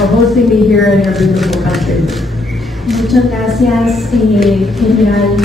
for hosting me here in your beautiful country. Muchas gracias, eh, General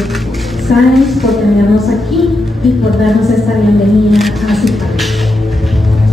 Sáenz, por tenernos aquí y por darnos esta bienvenida a su país.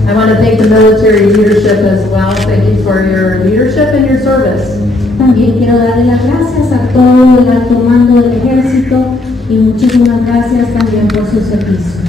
I want to thank the military leadership as well. Thank you for your leadership and your service. También quiero darle las gracias a todo el alto mando del ejército y muchísimas gracias también por su servicio.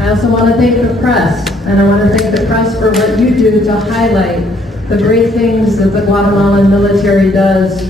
I also want to thank the press, and I want to thank the press for what you do to highlight the great things that the Guatemalan military does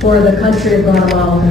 for the country of Guatemala.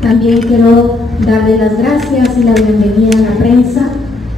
También quiero darle las gracias y la bienvenida a la prensa,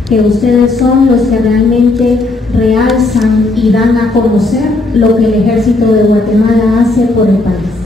que ustedes son los que realmente realzan y dan a conocer lo que el ejército de Guatemala hace por el país.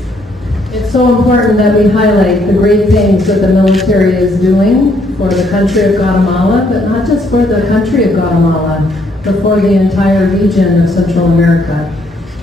It's so important that we highlight the great things that the military is doing for the country of Guatemala, but not just for the country of Guatemala, but for the entire region of Central America.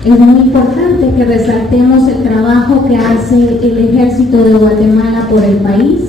Es muy importante que resaltemos el trabajo que hace el ejército de Guatemala por el país,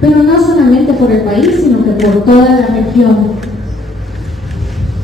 pero no solamente por el país, sino que por toda la región.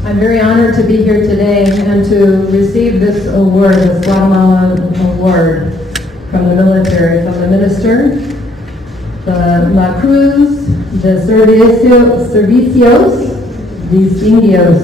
I'm very honored to be here today and to receive this award, this Guatemala Award from the military, from the minister, the La Cruz Servicio- Servicios Distinguidos.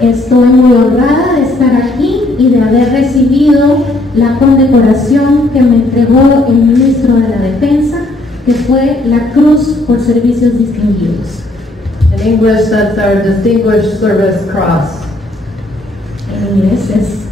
Estoy muy honrada estar aquí y de haber recibido la condecoración que me entregó el ministro de la Defensa, que fue la Cruz por Servicios Distinguidos. In English, that's our Distinguished Service Cross. En inglés es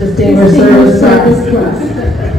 Distinguished Distinguished Service Service Cross.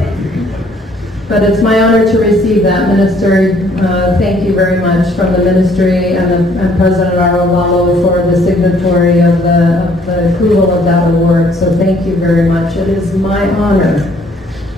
But it's my honor to receive that, Minister. Uh, Thank you very much from the ministry and the- and President Arevalo for the signatory of the of the approval of that award. So thank you very much. It is my honor,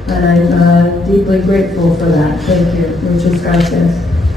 and I'm uh, deeply grateful for that. Thank you. Muchas gracias.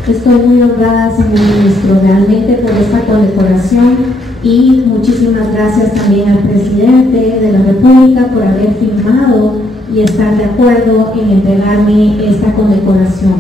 Estoy muy honrada, señor ministro, realmente por esta condecoración y muchísimas gracias también al presidente de la República por haber firmado y estar de acuerdo en entregarme esta condecoración.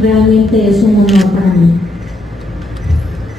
Realmente es un honor para mí.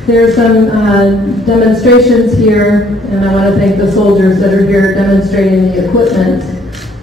There's some uh, demonstrations here, and I want to thank the soldiers that are here demonstrating the equipment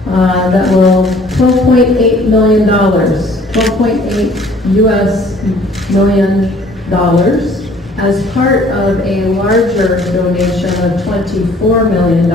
uh, that will $12.8 million, 12.8 US million dollars as part of a larger donation of $24 million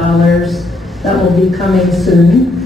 that will be coming soon.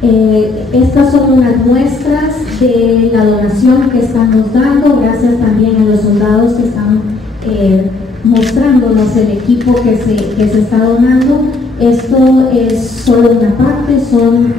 Eh, estas son unas muestras de la donación que estamos dando, gracias también a los soldados que están eh, mostrándonos el equipo que se, que se está donando. Esto es solo una parte, son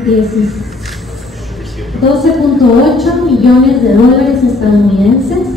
12.8 millones de dólares estadounidenses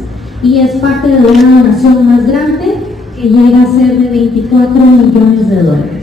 y es parte de una donación más grande que llega a ser de 24 millones de dólares.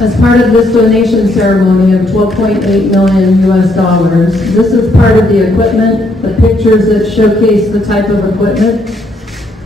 As part of this donation ceremony of 12.8 million US dollars, this is part of the equipment, the pictures that showcase the type of equipment.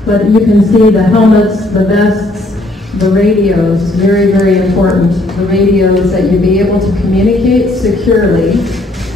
But you can see the helmets, the vests, the radios, very, very important. The radios that you be able to communicate securely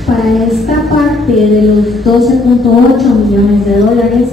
Para esta parte de los 12.8 millones de dólares,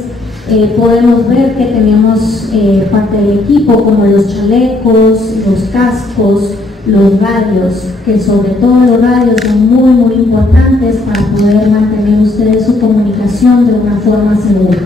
eh, podemos ver que tenemos eh, parte del equipo como los chalecos, los cascos, los radios, que sobre todo los radios son muy muy importantes para poder mantener ustedes su comunicación de una forma segura.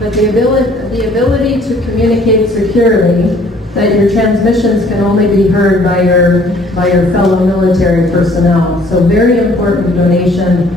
But the ability, the ability to communicate securely, that your transmissions can only be heard by your, by your fellow military personnel. So very important donation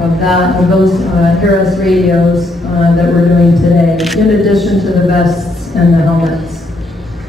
of that, of those uh, Harris radios uh, that we're doing today, in addition to the vests and the helmets.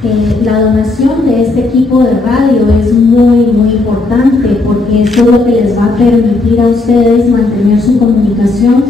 Eh, la donación de este equipo de radio es muy, muy importante porque eso es lo que les va a permitir a ustedes mantener su comunicación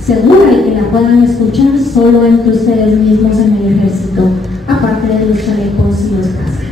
segura y que la puedan escuchar solo entre ustedes mismos en el ejército, aparte de los chalecos y los cascos.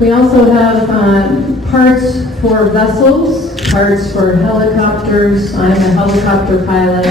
We also have uh, parts for vessels, parts for helicopters. I'm a helicopter pilot.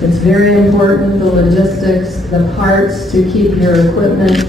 It's very important, the logistics, the parts to keep your equipment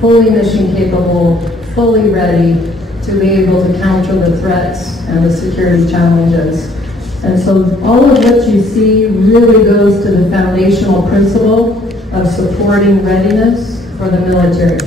fully mission capable, fully ready to be able to counter the threats and the security challenges. And so all of what you see really goes to the foundational principle of supporting readiness for the military.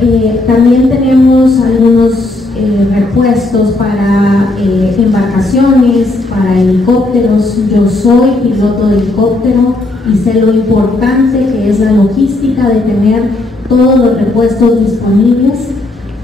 Eh, también tenemos algunos eh, repuestos para eh, embarcaciones, para helicópteros. Yo soy piloto de helicóptero y sé lo importante que es la logística de tener todos los repuestos disponibles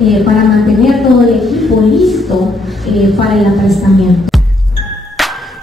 eh, para mantener todo el equipo listo para el aprestamiento.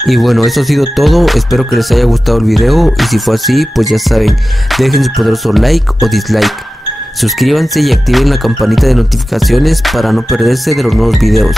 Y bueno, eso ha sido todo, espero que les haya gustado el video y si fue así, pues ya saben, dejen su poderoso like o dislike. Suscríbanse y activen la campanita de notificaciones para no perderse de los nuevos videos.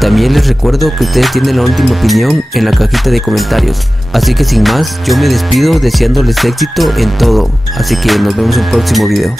También les recuerdo que ustedes tienen la última opinión en la cajita de comentarios. Así que sin más, yo me despido deseándoles éxito en todo. Así que nos vemos en el próximo video.